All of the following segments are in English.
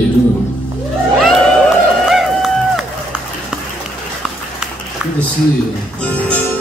you doing? Good to see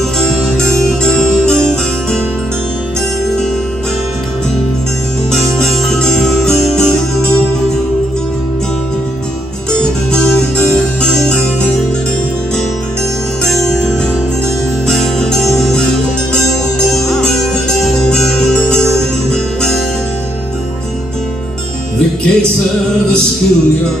gates of the schoolyard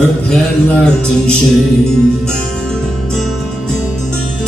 are padlocked and chained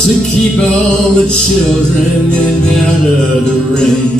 to keep all the children in out of the rain.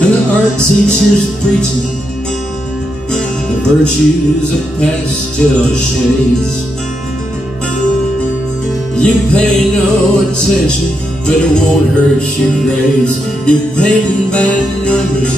And the art teacher's preaching the virtues of pastel shades. You pay no attention, but it won't hurt you, grades. You're painting by numbers,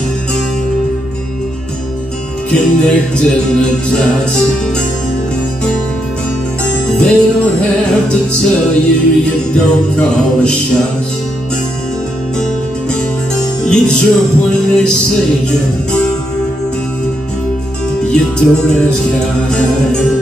connecting the dots. They don't have to tell you, you don't call the shots. You jump when they say jump. You don't ask how.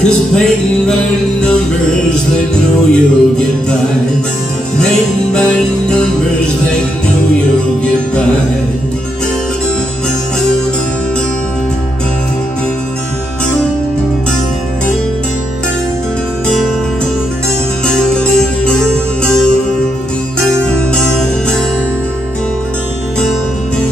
Cause painting by numbers, they know you'll get by. Painting by numbers, they know you'll get by.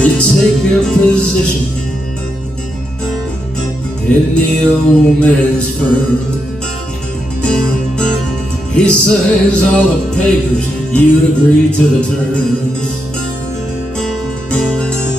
You take a position in the old man's firm. He signs all the papers, you'd agree to the terms.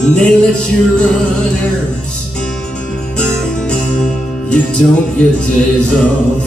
And they let you run errands. You don't get days off.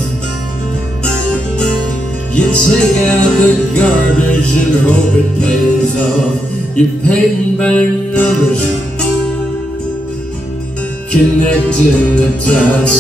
You take out the garbage and hope it pays off. You're painting by numbers connecting the dots.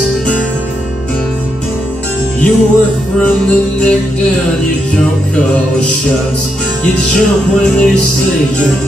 You work from the neck down, you don't call the shots. You jump when they say jump.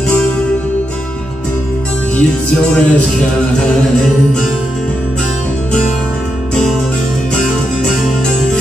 You don't ask how.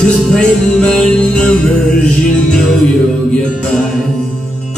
Cause painting by numbers, you know you'll get by.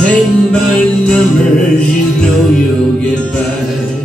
Painting by numbers, you know you'll get by.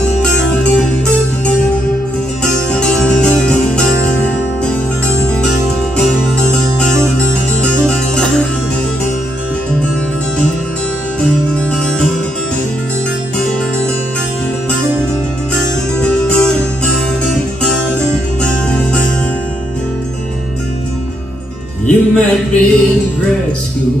You might be in grad school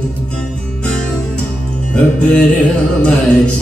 up at MIT.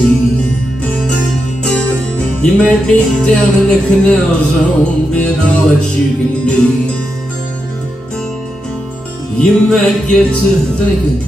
You might be down in the canal zone, being all that you can be. You might get to thinking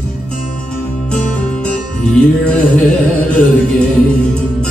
you're ahead of the game.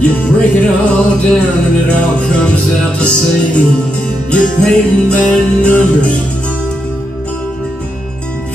You break it all down and it all comes out the same. You're painting by numbers,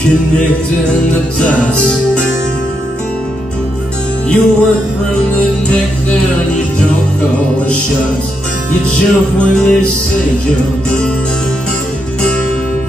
connecting the dots. You work from the neck down, you don't call the shots. You jump when they say jump.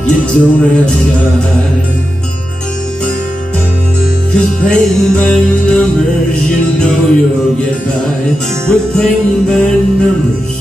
You don't ask high. Cause painting by numbers, you know you'll get by. With painting by numbers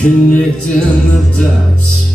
connecting the dots.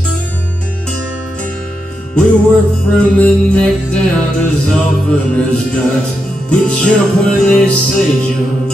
We work from the neck down as often as not. We jump when they say jump.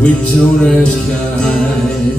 We don't ask why.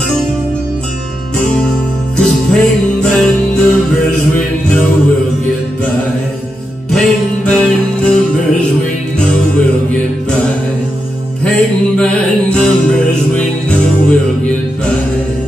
Cause pain by numbers we know we'll get by. Pain by numbers we know we'll get by. Pain by numbers we know we'll get by.